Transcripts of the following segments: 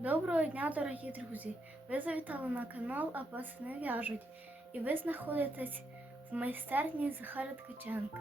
Доброго дня, дорогі друзі! Ви завітали на канал, а вас не в'яжуть. І ви знаходитесь в майстерні Захара Ткаченка.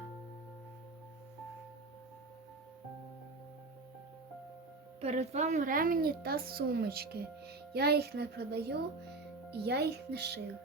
Перед вами ремені та сумочки. Я їх не продаю і я їх не шив.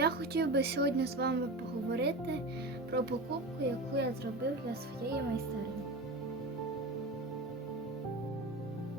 Я хотів би сьогодні з вами поговорити про покупку, яку я зробив для своєї майстерні.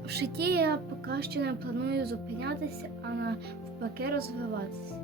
В житті я поки що не планую зупинятися, а навпаки розвиватися.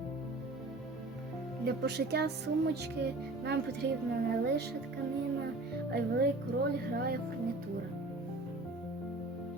Для пошиття сумочки нам потрібна не лише тканина, а й велику роль грає фурнітура.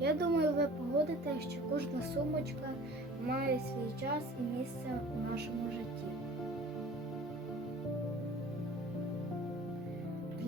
Я думаю, ви погодите, що кожна сумочка має свій час і місце у нашому житті.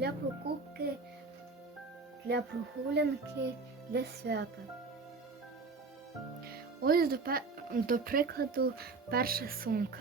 Для покупки, для прогулянки, для свята. Ось до, до прикладу перша сумка.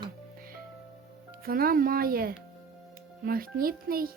Вона має магнітний,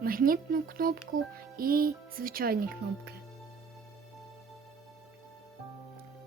магнітну кнопку і звичайні кнопки.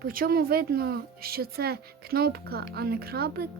По чому видно, що це кнопка, а не крабик,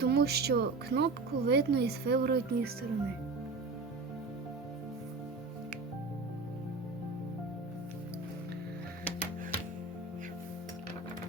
тому що кнопку видно із виворотньої сторони.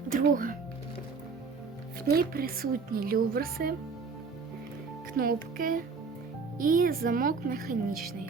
Друге. В ній присутні люверси, кнопки і замок механічний.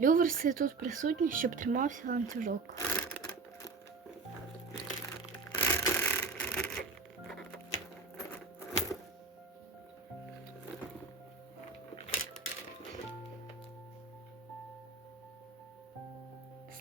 Люверси тут присутні, щоб тримався ланцюжок.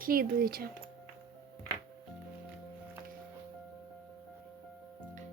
Слідуюче.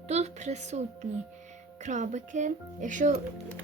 Тут присутні крабики. Якщо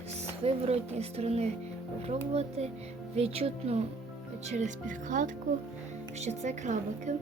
з виворотньої сторони попробувати, відчутно через підкладку, що це крабики,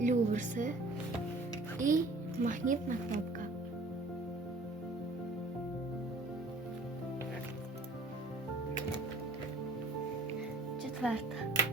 люверси і магнітна кнопка. Четверта.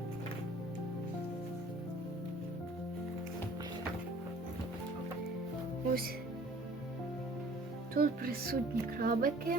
Присутні крабики,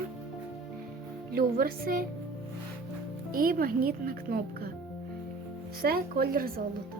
люверси і магнітна кнопка. Все колір золота.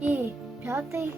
І п'ятий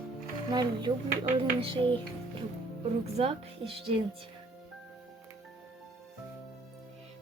найлюбленіший рю- рюкзак із джинсів.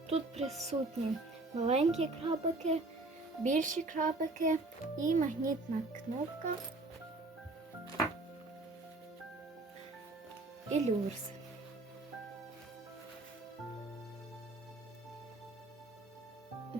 Тут присутні маленькі крабики, більші крабики і магнітна кнопка і люрс.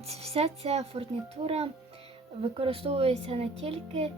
Вся ця фурнітура використовується не тільки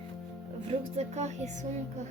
в рюкзаках і сумках,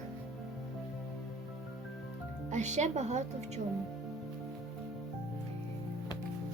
а ще багато в чому.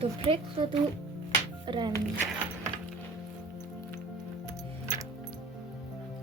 До прикладу, ремінь.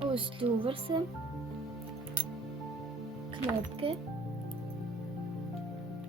Ось дуверси, кнопки.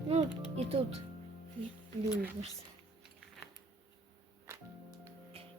Ну і тут люверси.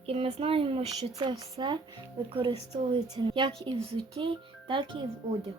І ми знаємо, що це все використовується як і в взутті, так і в одягу.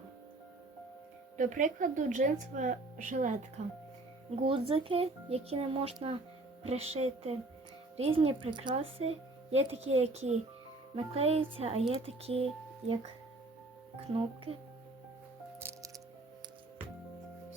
До прикладу, джинсова жилетка, гудзики, які не можна пришити, різні прикраси. Є такі, які наклеюються, а є такі, як кнопки.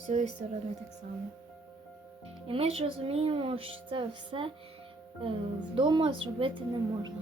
З цієї сторони так само. І ми ж розуміємо, що це все е, вдома зробити не можна.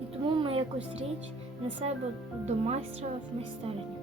І тому ми якусь річ несемо до майстра в майстерню.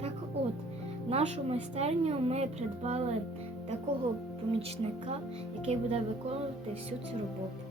Так от, нашу майстерню ми придбали такого помічника, який буде виконувати всю цю роботу.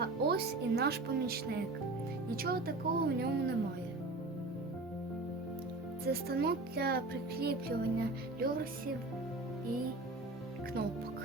А ось і наш помічник. Нічого такого в ньому немає. Це станок для прикріплювання люверсів і кнопок.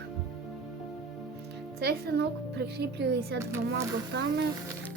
Цей станок прикріплюється двома болтами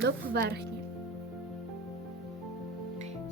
до поверхні.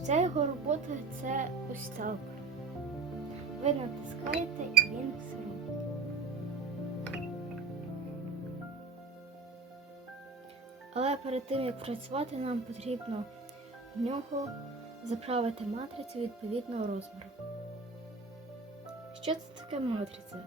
Вся його робота це ось так. Ви натискаєте і він робить. Але перед тим як працювати, нам потрібно в нього заправити матрицю відповідного розміру. Що це таке матриця?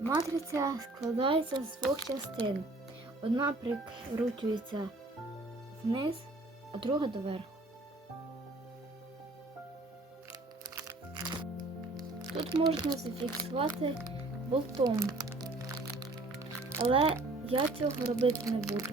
Матриця складається з двох частин. Одна прикручується вниз, а друга доверху. Тут можна зафіксувати болтом, але я цього робити не буду.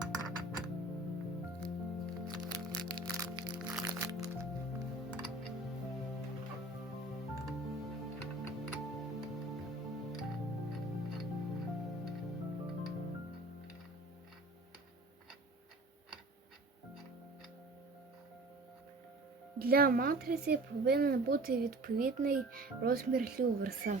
Для матриці повинен бути відповідний розмір люверса.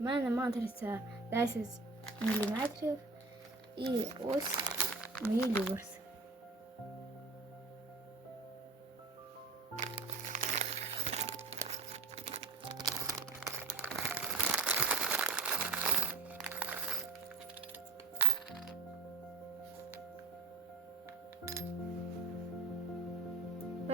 У мене матриця 10 мм і ось мої люверси.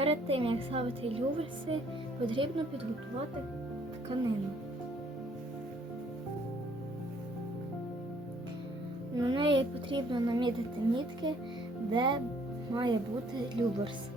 Перед тим, як ставити люверси, потрібно підготувати тканину. На неї потрібно намітити мітки, де має бути люверс.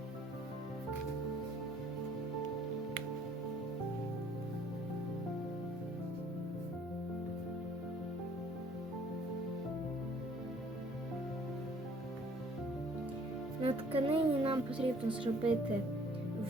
На тканині нам потрібно зробити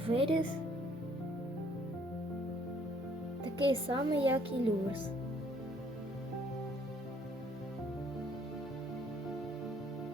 виріз, такий самий, як і люверс.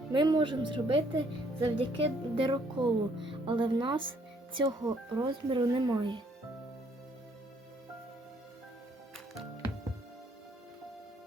Ми можемо зробити завдяки дироколу, але в нас цього розміру немає.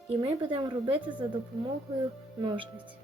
І ми будемо робити за допомогою ножниць.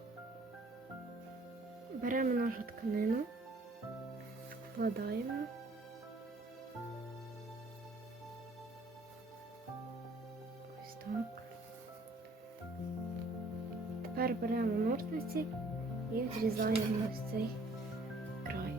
Беремо нашу тканину, вкладаємо. Ось так. Тепер беремо ножниці і зрізаємо ось цей край.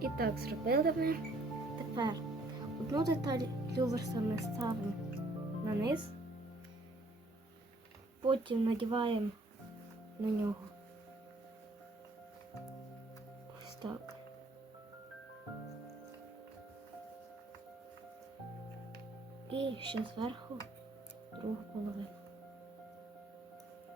І так зробили ми. Тепер одну деталь люверса ми ставимо на низ, потім надіваємо на нього ось так. І ще зверху другу половину.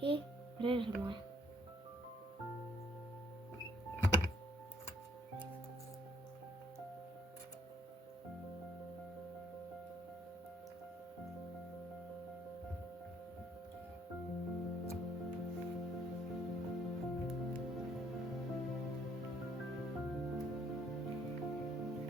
І прижимаємо.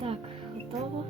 Так, готово.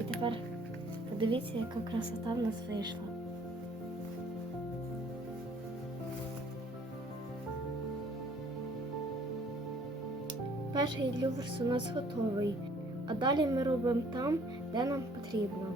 І тепер подивіться, яка красота в нас вийшла. Перший люверс у нас готовий, а далі ми робимо там, де нам потрібно.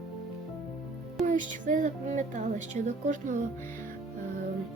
Думаю, що ви запам'ятали, що до кожного е,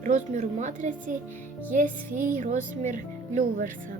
розміру матриці є свій розмір люверса.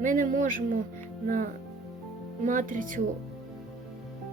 Ми не можемо на матрицю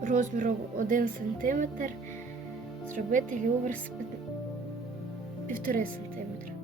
розміром 1 см зробити люверс 1,5 см.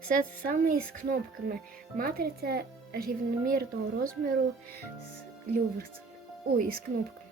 Все це саме і з кнопками. Матриця рівномірного розміру з люверсом. Ой, із кнопками.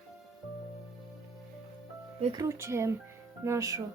Викручуємо нашу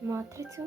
матрицю.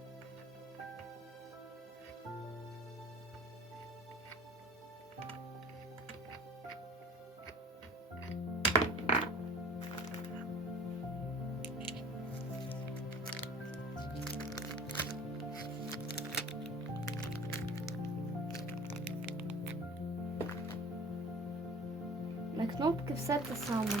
Саме.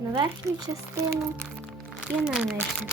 На верхню частину і на нижню.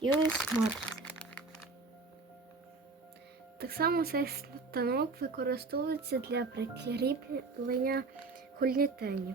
І ось матриця. Так само цей станок використовується для прикріплення хольнітенів.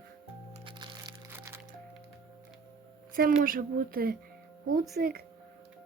Це може бути гудзик,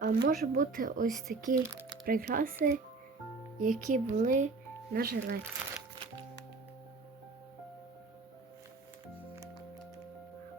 а може бути ось такі прикраси, які були на жилеті.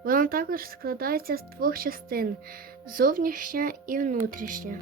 Воно також складається з двох частин зовнішня і внутрішня.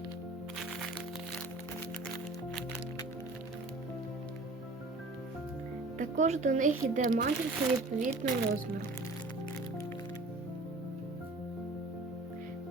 Також до них йде матриця відповідного розміру.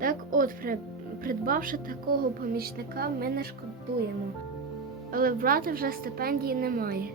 Так от, придбавши такого помічника, ми не шкодуємо, але брати вже стипендії немає.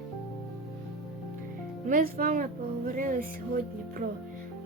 Ми з вами поговорили сьогодні про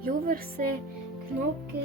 люверси, кнопки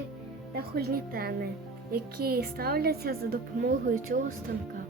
та хольнітени, які ставляться за допомогою цього станка.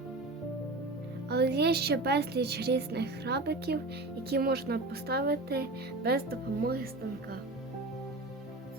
Але є ще безліч різних крабиків, які можна поставити без допомоги станка.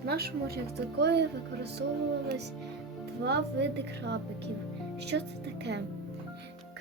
В нашому рюкзакові використовувалось два види крабиків. Що це таке?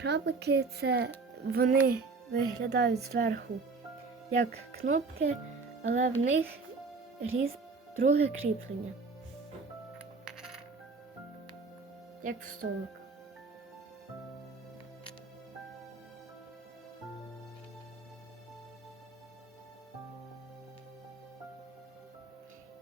Крабики це вони виглядають зверху як кнопки, але в них різ... друге кріплення. Як в столик.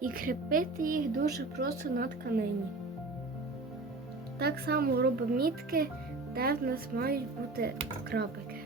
І кріпити їх дуже просто на тканині. Так само робимо мітки, де в нас мають бути крапики.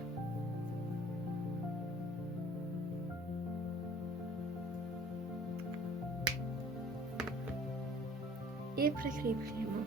І прикріплюємо.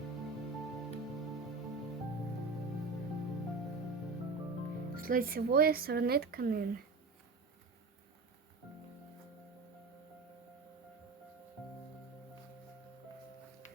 З лицевої сторони тканини.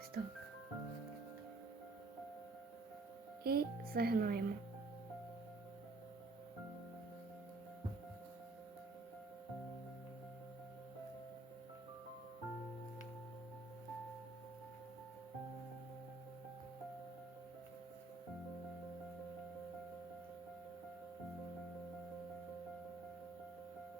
Стоп. І загинаємо.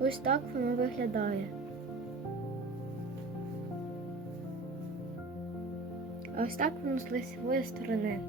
Ось так воно виглядає. Ось так воно з лицевої сторони.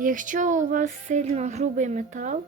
Якщо у вас сильно грубий метал,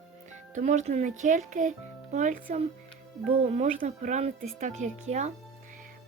то можна не тільки пальцем, бо можна поранитись так, як я,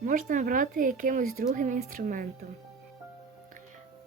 можна брати якимось другим інструментом.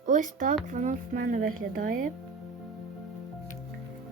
Ось так воно в мене виглядає.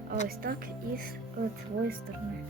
А ось так із лицевої сторони.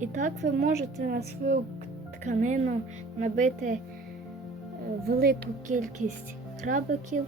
І так ви можете на свою тканину набити е, велику кількість крабиків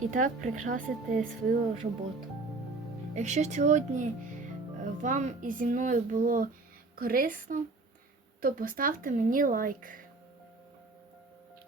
і так прикрасити свою роботу. Якщо сьогодні е, вам і зі мною було корисно, то поставте мені лайк.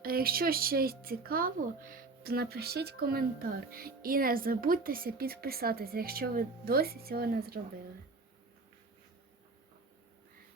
А якщо ще цікаво, то напишіть коментар і не забудьтеся підписатися, якщо ви досі цього не зробили.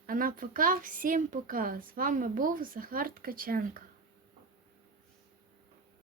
А на пока всім пока. З вами був Захар Ткаченко.